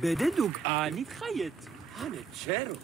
Bededuk a niet gajet. Hane chero.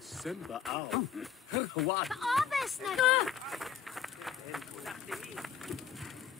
Simba au. Wat? Abes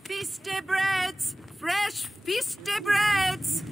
Piste breads! Fresh piste breads!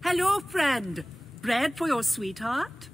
Hello, friend. Bread for your sweetheart?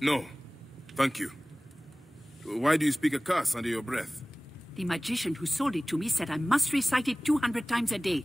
No, thank you. Why do you speak a curse under your breath? The magician who sold it to me said I must recite it 200 times a day.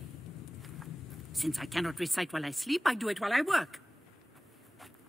Since I cannot recite while I sleep, I do it while I work.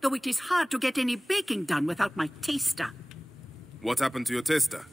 Though it is hard to get any baking done without my taster. What happened to your taster?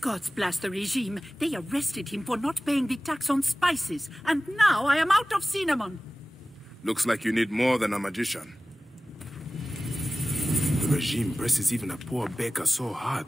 Gods blast the regime. They arrested him for not paying the tax on spices, and now I am out of cinnamon. Looks like you need more than a magician. Regime presses even a poor baker so hard.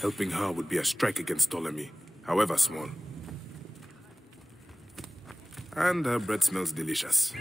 Helping her would be a strike against Ptolemy, however small. And her bread smells delicious.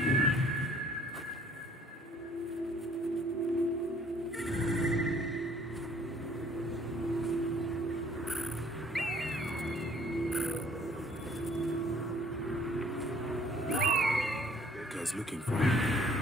Baker's looking for her.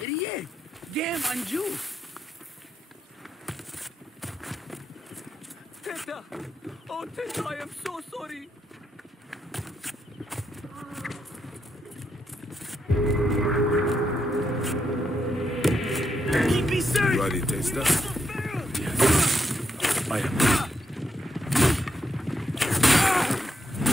Idiot! Damn Anju! Teta! Oh, Teta, I am so sorry. Bloody taster. I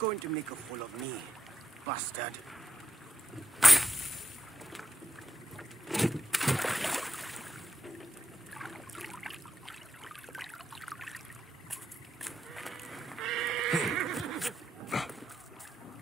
going to make a fool of me, bastard.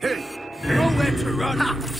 Hey, nowhere to run! Ha!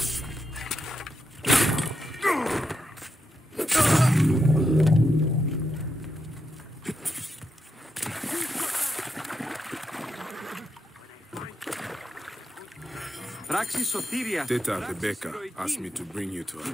Teta, Rebecca baker, asked me to bring you to her.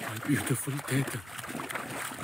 My beautiful Teta.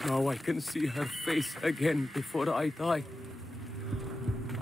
Now I can see her face again before I die.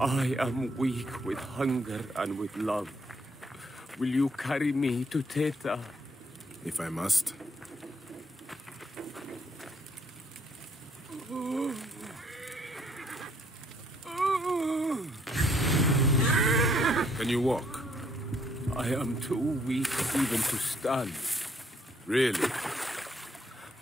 I am weak with hunger and with love. Will you carry me to Teta? If I must. Can you walk? I am too weak even to stand. Really?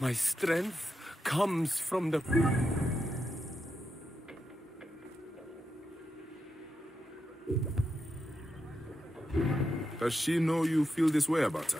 My strength comes from the. Does she know you feel this way about her?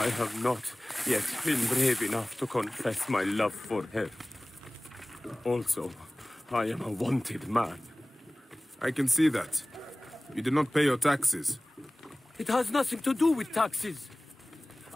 I have not yet been brave enough to confess my love for her. Also, I am a wanted man. I can see that. You did not pay your taxes. It has nothing to do with taxes.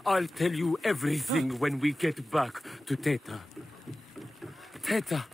I'll tell you everything when we get back to Teta. Teta,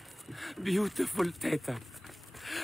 beautiful Teta.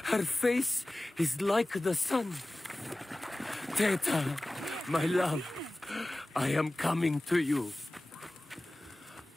Her face is like the sun. Teta, my love, I am coming to you.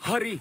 Hurry.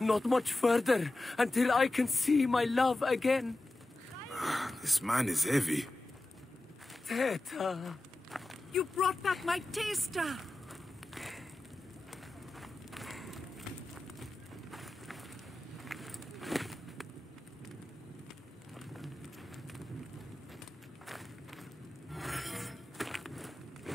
Not much further until I can see my love again. Ah, this man is heavy. Teta. You brought back my taster.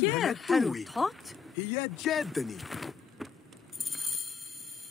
Yeah, Herr Tot. He هي Jedani.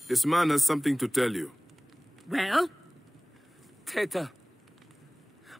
This man has something to tell you. Well? Teta,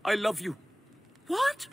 I love you. What?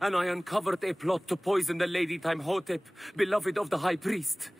And I uncovered a plot to poison the Lady Taimhotep, beloved of the High Priest.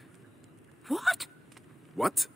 What? What?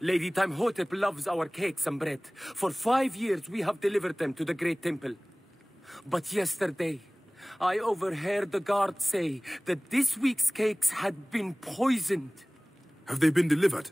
Lady Taimhotep loves our cakes and bread. For five years we have delivered them to the Great Temple. But yesterday, I overheard the guard say that this week's cakes had been poisoned. Have they been delivered?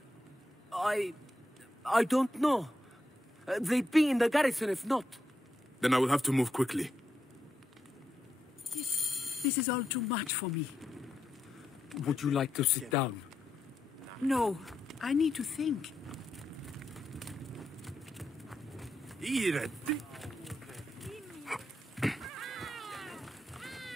I... I don't know. Uh, they'd be in the garrison if not. Then I will have to move quickly. This is all too much for me. Would you like to sit down? No, I need to think.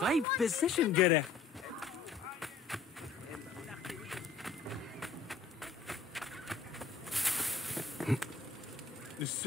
High oh. oh. position göre.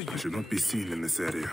I should not be seen in this area.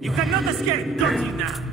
You cannot escape, don't you now?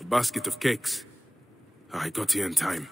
A basket of cakes. Ah, I got here in time.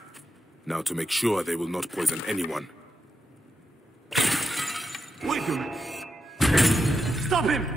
Now to make sure they will not poison anyone. Wait. Stop him!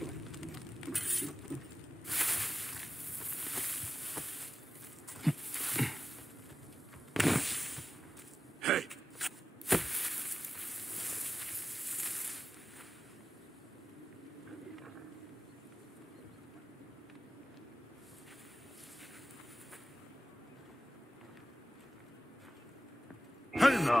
Hell no!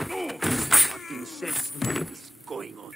What incessant is going on?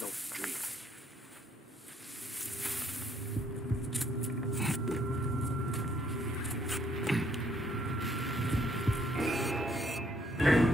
No dream. Another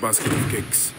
basket of cakes.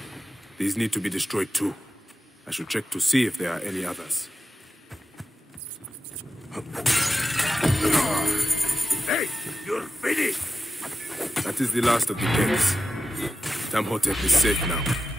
These need to be destroyed too. I should check to see if there are any others. Hey, you're finished! That is the last of the cakes. Taimhotep is safe now.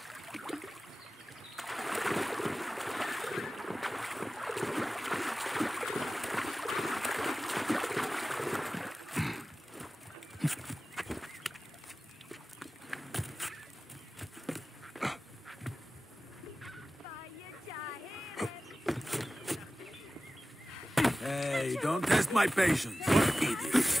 My patience. What idiot.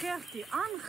Gertie, aan.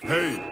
Hey!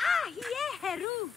Ah, yeah, Heru.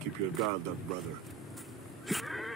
Keep your guard up, brother.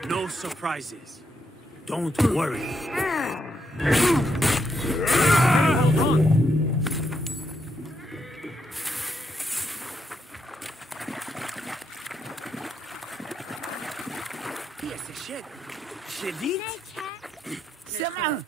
No surprises. Don't worry. Hold on. يا سشاد شديد سمعت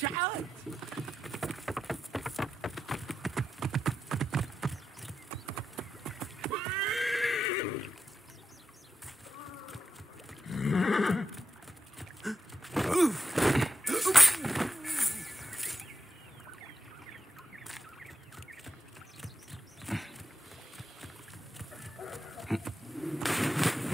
شعرت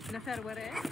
تتنثر وراك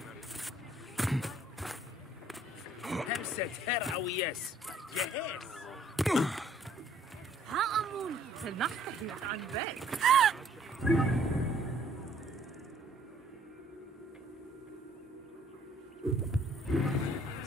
همسة هرع وياس جهاز ها أمون سلمحتك عن بالك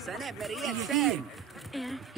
سنة بريا سان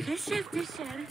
رسل تسر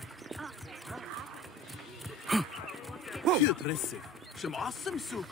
شو ترسل؟ شو معصم سوق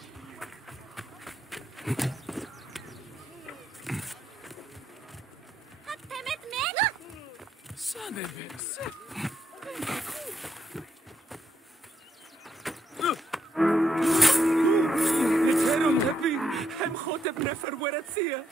here.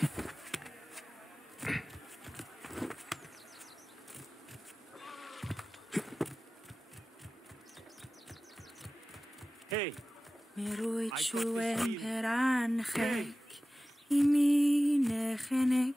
נחנק.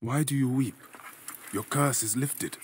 Why do you weep? Your curse is lifted.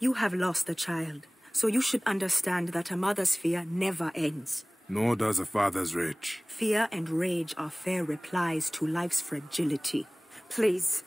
You have lost a child, so you should understand that a mother's fear never ends. Nor does a father's rage. Fear and rage are fair replies to life's fragility. Please,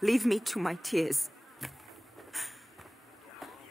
leave me to my tears.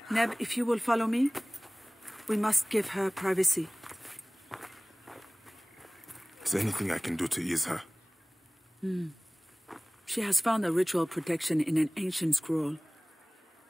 Neb, if you will follow me, we must give her privacy. Is there anything I can do to ease her? Hmm. She has found a ritual protection in an ancient scroll.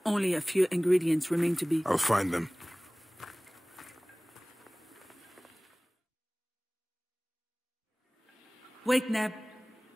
Only a few ingredients remain to be. I'll find them. Wait, Neb.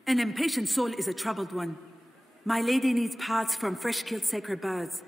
An impatient soul is a troubled one. My lady needs parts from fresh killed sacred birds.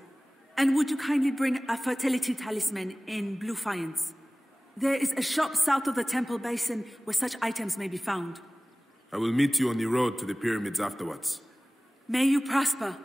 And would you kindly bring a fertility talisman in blue faience? There is a shop south of the temple basin where such items may be found. I will meet you on the road to the pyramids afterwards. May you prosper.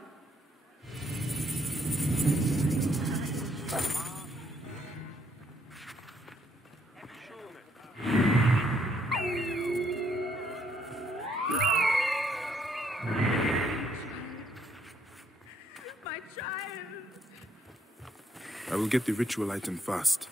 I will get the ritual item fast,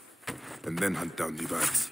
and then hunt down the birds.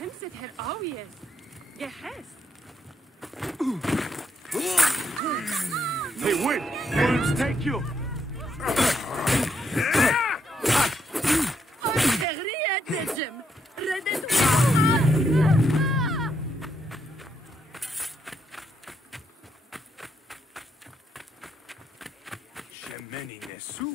همسة هرقاوية. جهاز. hey, wait! Worms take you!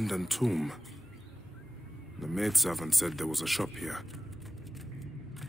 Abandoned tomb. The maidservant said there was a shop here.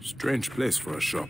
Strange place for a shop.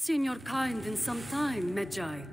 Seen your kind in some time, Medjai.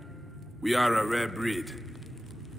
We are a rare breed.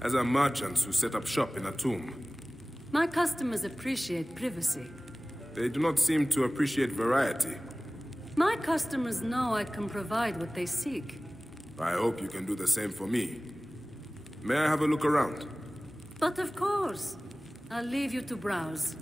As are merchants who set up shop in a tomb. My customers appreciate privacy. They do not seem to appreciate variety. My customers know I can provide what they seek. I hope you can do the same for me. May I have a look around? But of course, I'll leave you to browse.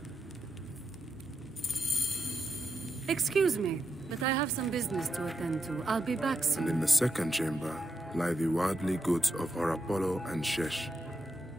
Excuse me, but I have some business to attend to. I'll be back soon. And in the second chamber lie the worldly goods of Horapolo and Shesh.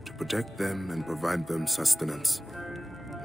To protect them and provide them sustenance.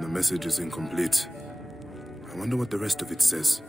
The message is incomplete. I wonder what the rest of it says.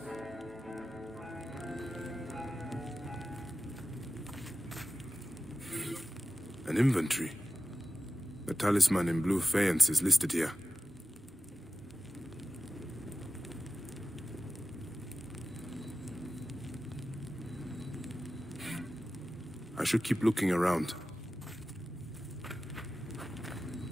An inventory. The talisman in blue faience is listed here. I should keep looking around.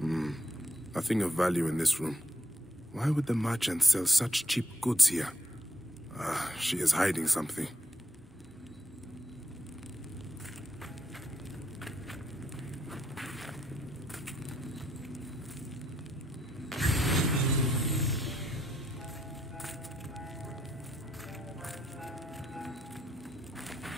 Hmm. Nothing of value in this room. Why would the merchant sell such cheap goods here? Ah, she is hiding something.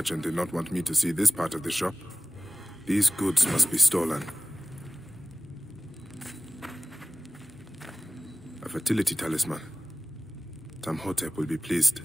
Merchant did not want me to see this part of the shop. These goods must be stolen. A fertility talisman. Taimhotep will be pleased.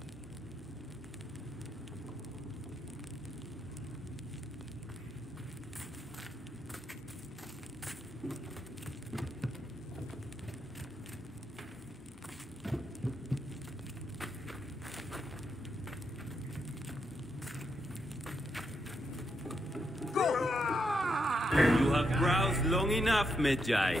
You have browsed long Medjai.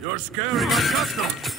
You're scaring our customs.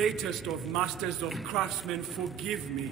Greatest of masters of craftsmen forgive me.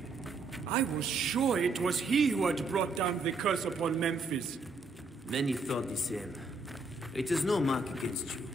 I was sure it was he who had brought down the curse upon Memphis. Many thought the same. It is no mark against you.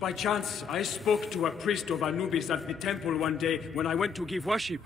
By chance, I spoke to a priest of Anubis at the temple one day when I went to give worship.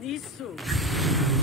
nisu.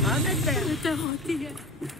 Pametne. Pametne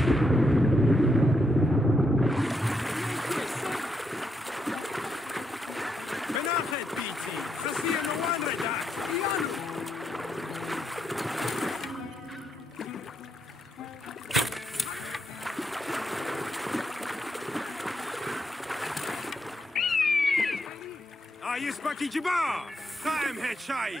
Yisbaki jiba! Time head shy!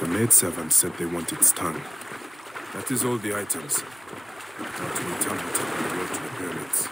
The maidservant said they want its tongue. That is all the items. Now to meet Hamilton on the road to the pyramids.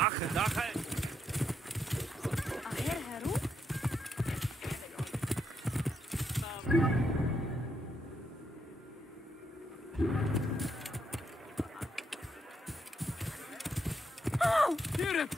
Ache, dache! Oh! Hear him!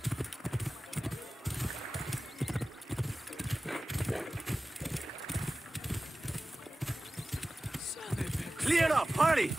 Clear up, hurry!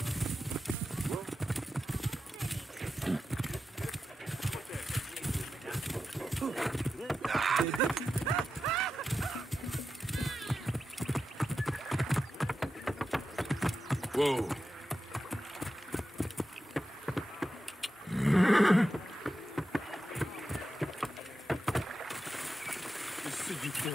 Whoa.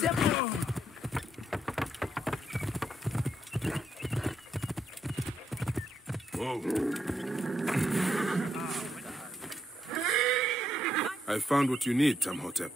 Whoa. I found what you need, Taimhotep.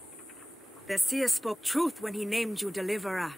The seer spoke truth when he named you deliverer.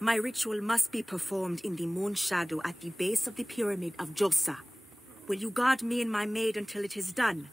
My ritual must be performed in the moon shadow at the base of the pyramid of Djoser. Will you guard me and my maid until it is done?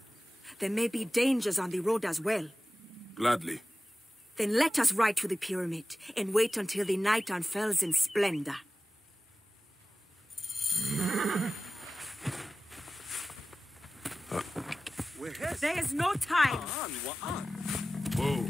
There may be dangers on the road as well. Gladly. Then let us ride to the pyramid and wait until the night unfurls in splendor. There is no time. Whoa.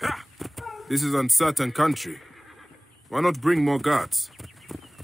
Ha! This is uncertain country. Why not bring more guards?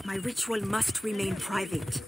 My ritual must remain private.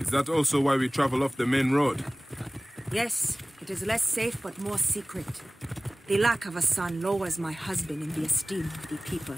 Is that also why we travel off the main road? Yes, it is less safe but more secret. The lack of a son lowers my husband in the esteem of the people.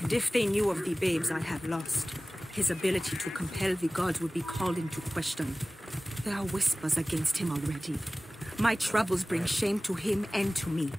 And if they knew of the babes I have lost, His ability to compel the gods would be called into question. There are whispers against him already. My troubles bring shame to him and to me.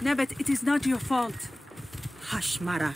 Nebbet, it is not your fault. Hush, Mara.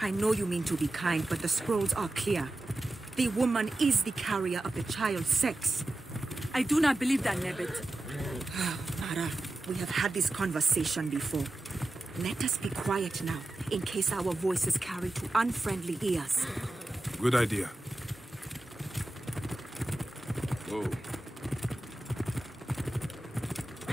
I know you mean to be kind, but the scrolls are clear. The woman is the carrier of the child's sex. I do not believe that, Nebbet. Mara, we have had this conversation before. Let us be quiet now, in case our voices carry to unfriendly ears. Good idea. Whoa.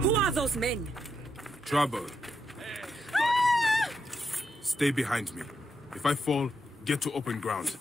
Who are those men? Trouble. Stay behind me. If I fall, get to open ground.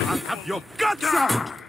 I'll have your guts out!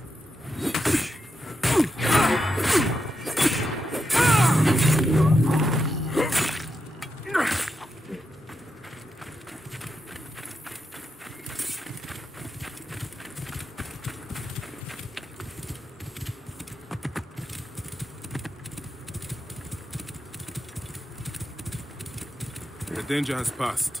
Danger has passed.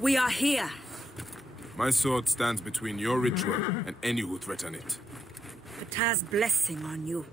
We are here. My sword stands between your ritual and any who threaten it. Ptah's blessing on you.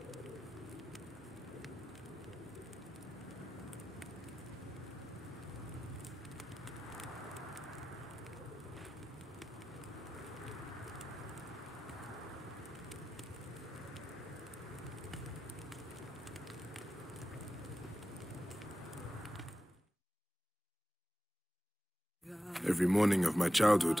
Every morning of my childhood,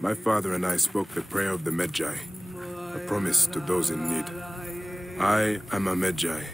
my father and I spoke the prayer of the Medjai, a promise to those in need. I am a Medjai.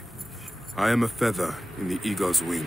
I am a feather in the eagle's wing,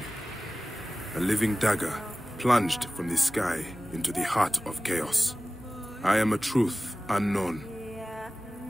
a living dagger plunged from the sky into the heart of chaos. I am a truth unknown,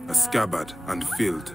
a scabbard unfilled,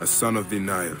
a son of the Nile,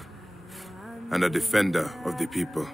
and a defender of the people.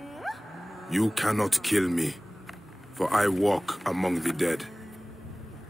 You cannot kill me for I walk among the dead.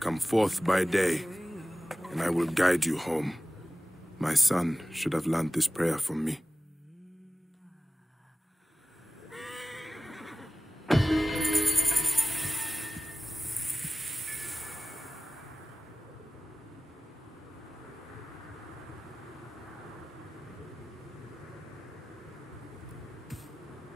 Come forth by day, and I will guide you home. My son should have learned this prayer from me.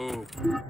Whoa.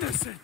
Innocent.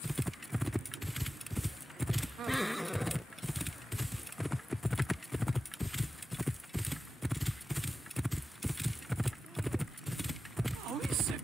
Oh, he's sick.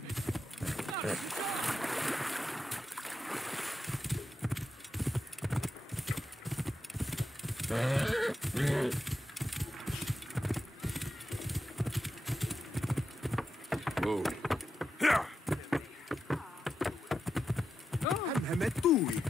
Whoa. I'm Hametui.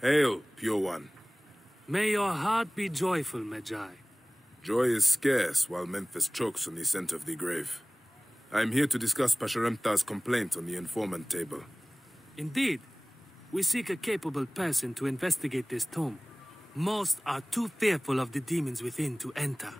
Hail, pure one. May your heart be joyful, Medjai. Joy is scarce while Memphis chokes on the scent of the grave. I am here to discuss Pasherenptah's complaint on the informant table. Indeed, we seek a capable person to investigate this tomb. Most are too fearful of the demons within to enter.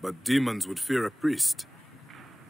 But demons would fear a priest.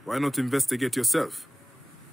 Why not investigate yourself?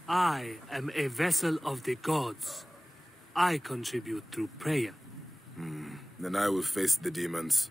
I am a vessel of the gods. I contribute through prayer. Hmm. Then I will face the demons.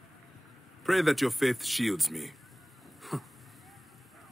Pray that your faith shields me.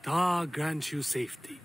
Ptah grant you safety.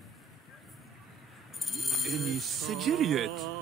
Any Sigiriot?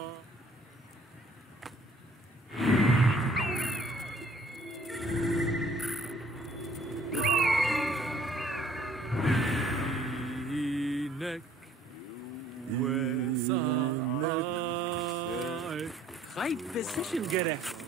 Position gerecht.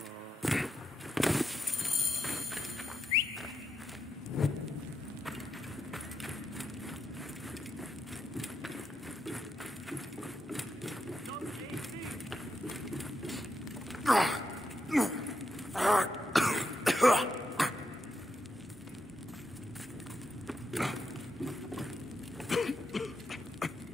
Any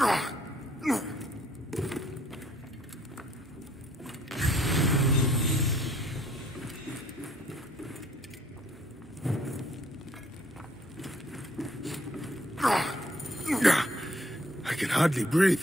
I can hardly breathe.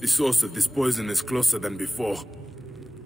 The source of this poison is closer than before.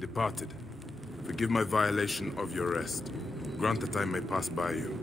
Departed, forgive my violation of your rest. Grant that I may pass by you.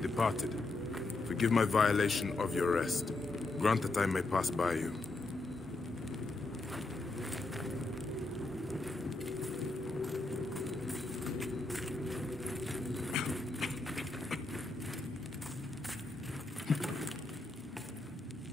Departed, forgive my violation of your rest. Grant that I may pass by you.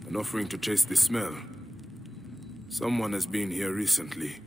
An offering to chase the smell. Someone has been here recently.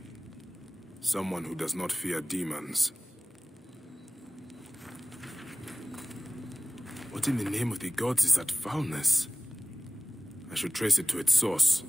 Someone who does not fear demons. What in the name of the gods is that foulness? I should trace it to its source.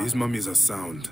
These mummies are sound,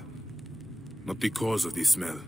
not the cause of the smell.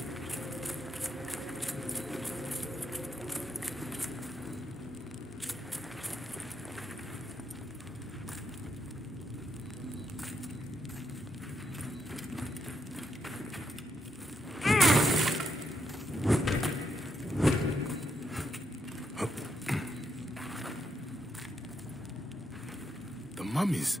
The mummies.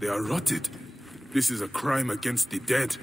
They are rotted. This is a crime against the dead.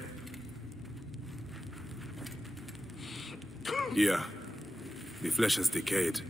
Yeah. The flesh has decayed.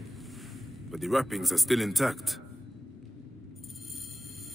But the wrappings are still intact.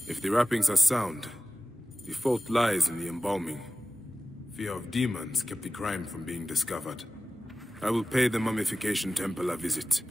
If the wrappings are sound, the fault lies in the embalming. Fear of demons kept the crime from being discovered. I will pay the mummification temple a visit.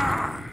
Oh,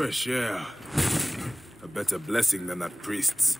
fresh air. A better blessing than that priest's.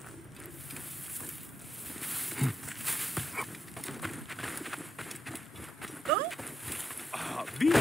Ah, B.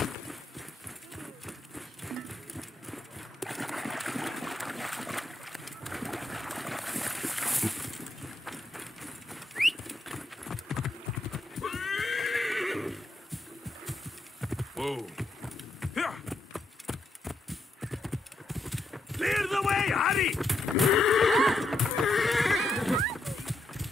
Whoa. Here. Clear the way, hurry!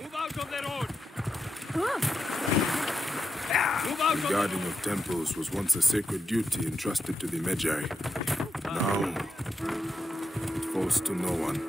Move out of the road. The guarding of temples was once a sacred duty entrusted to the Medjai. Now, it falls to no one.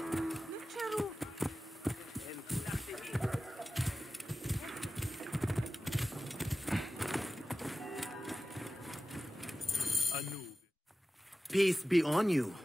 Peace be on you.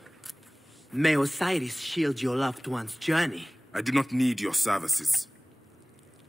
May Osiris shield your loved one's journey. I do not need your services.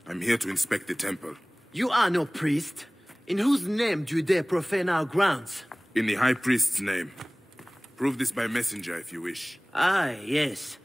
I'm here to inspect the temple. You are no priest. In whose name do you dare profane our grounds? In the High Priest's name. Prove this by messenger if you wish. Ah, yes.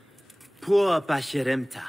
Poor Pasherenptah.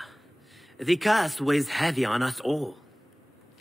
The curse weighs heavy on us all.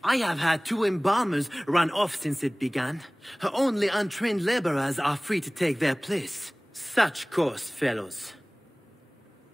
I have had two embalmers run off since it began. Her Only untrained laborers are free to take their place. Such coarse fellows.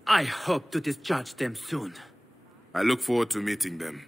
I hope to discharge them soon. I look forward to meeting them.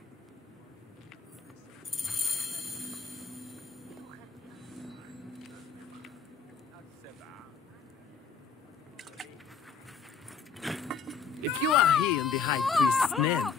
If you are here in the High Priest's name,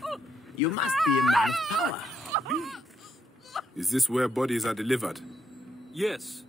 you must be a man of power. Is this where bodies are delivered? Yes.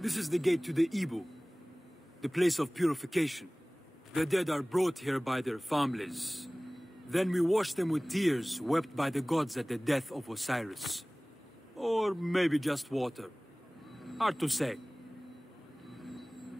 This is the gate to the Ibu, the place of purification. The dead are brought here by their families. Then we wash them with tears wept by the gods at the death of Osiris. Or maybe just water. Hard to say.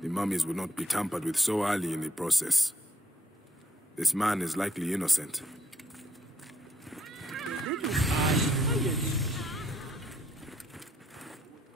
The mummies would not be tampered with so early in the process. This man is likely innocent.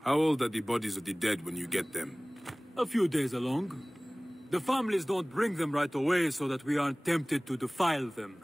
How old are the bodies of the dead when you get them? A few days along. The families don't bring them right away so that we aren't tempted to defile them.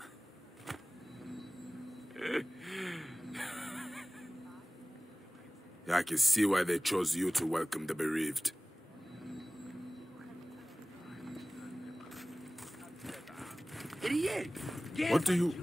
I can see why they chose you to welcome the bereaved. What do you...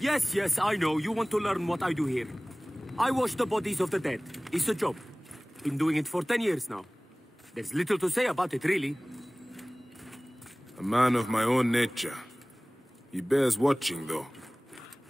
Yes, yes, I know. You want to learn what I do here. I wash the bodies of the dead. It's a job. Been doing it for ten years now. There's little to say about it, really. A man of my own nature. He bears watching, though.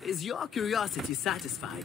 Is your curiosity satisfied?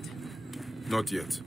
Not yet.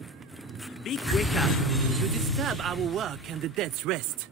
Be quicker. You disturb our work and the dead's rest.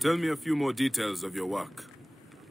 Tell me a few more details of your work.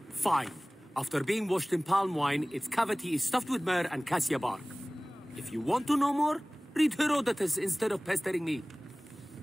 Fine. After being washed in palm wine, its cavity is stuffed with myrrh and cassia bark. If you want to know more, read Herodotus instead of pestering me.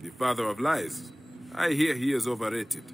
The father of lies. I hear he is overrated.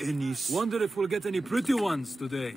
Ennis. Wonder if we'll get any pretty ones today.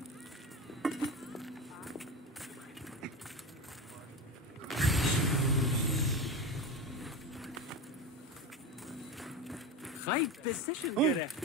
Right position, Oh. gerecht.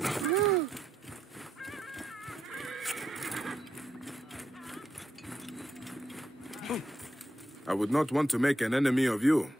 I would not want to make an enemy of you.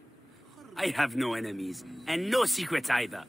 I have no enemies, and no secrets either.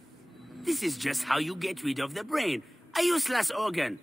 This is just how you get rid of the brain, a useless organ.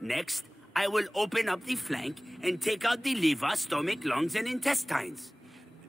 Next, I will open up the flank and take out the liver, stomach, lungs, and intestines.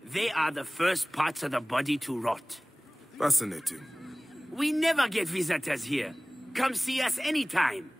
They are the first parts of the body to rot. Fascinating. We never get visitors here. Come see us anytime.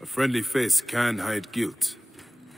A friendly face can hide guilt.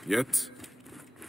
Yet,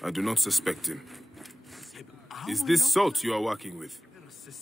I do not suspect him. Is this salt you are working with?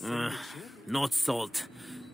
Uh, not salt.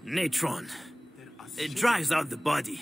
Natron. It dries out the body,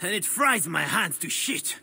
and it fries my hands to shit.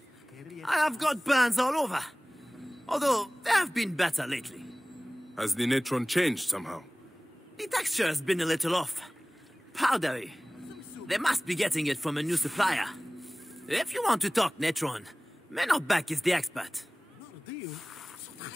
I have got burns all over. Although, they have been better lately. Has the natron changed somehow? The texture has been a little off. Powdery. They must be getting it from a new supplier. If you want to talk Natron, Menobek is the expert.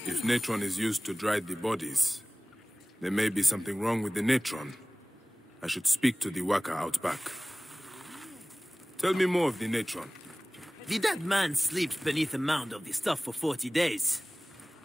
If natron is used to dry the bodies, there may be something wrong with the natron. I should speak to the worker out back. Tell me more of the natron. The dead man sleeps beneath a mound of the stuff for 40 days.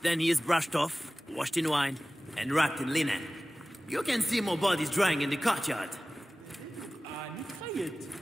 Then he is brushed off, washed in wine, and wrapped in linen. You can see more bodies drying in the courtyard. Ah, Jediam?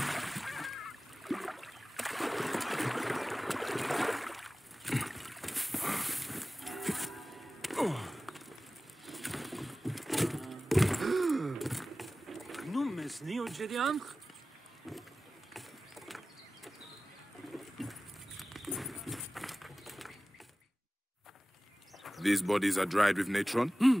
Bodies are dried with natron? Hmm.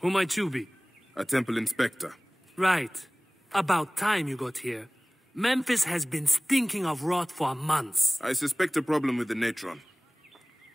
Who might you be? A temple inspector. Right. About time you got here. Memphis has been stinking of rot for months. I suspect a problem with the natron.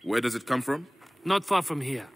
Where does it come from? Not far from here.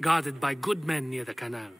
Guarded by good men near the canal.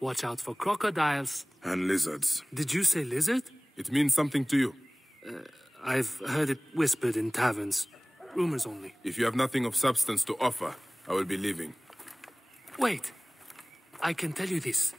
Watch out for crocodiles. And lizards. Did you say lizard? It means something to you. Uh, I've heard it whispered in taverns. Rumors only. If you have nothing of substance to offer, I will be leaving. Wait. I can tell you this.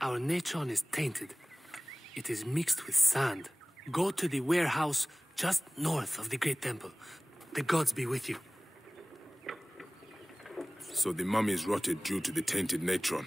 Our natron is tainted. It is mixed with sand. Go to the warehouse just north of the Great Temple. The gods be with you. So the mummy is rotted due to the tainted natron.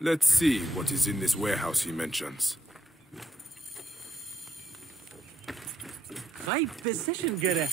Let's see what is in this warehouse he mentions. Right position göre.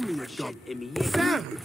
Army of God. Sam!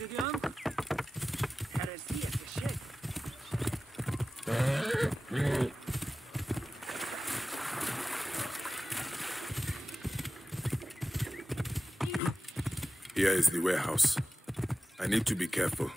Here is the warehouse. I need to be careful.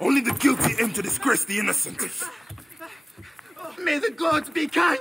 Only the guilty aim to disgrace the innocent. May the gods be kind!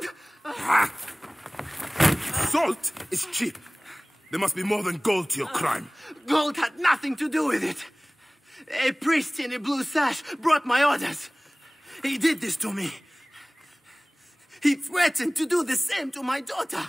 Salt is cheap. There must be more than gold to your crime. Gold had nothing to do with it. A priest in a blue sash brought my orders. He did this to me. He threatened to do the same to my daughter.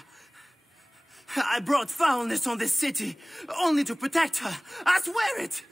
I brought foulness on this city only to protect her. I swear it.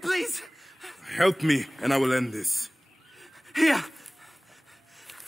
Please, Help me, and I will end this. Here.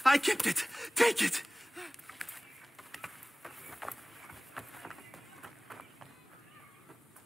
I kept it. Take it.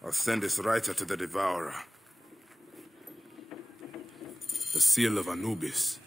I'll send this writer to the Devourer. The seal of Anubis.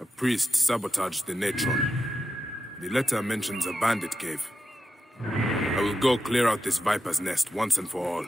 A priest sabotaged the Natron. The letter mentions a bandit cave. I will go clear out this viper's nest once and for all.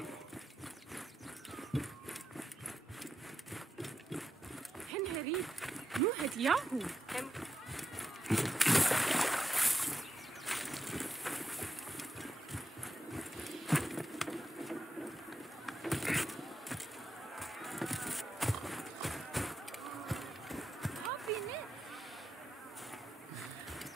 الجزائري موهة ياهو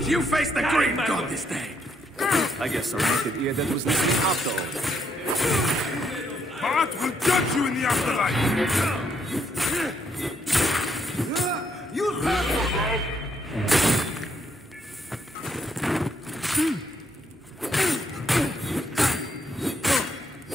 second. You face the green god this day. I guess I'll make it that was listening after all. Heart will judge you in the afterlife. You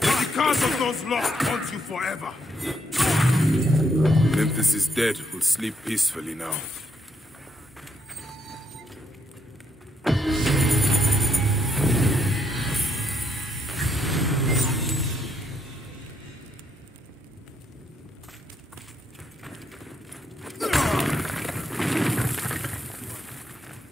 The curse of those lost haunts you forever. Memphis is dead. We'll sleep peacefully now.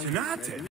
Tenate.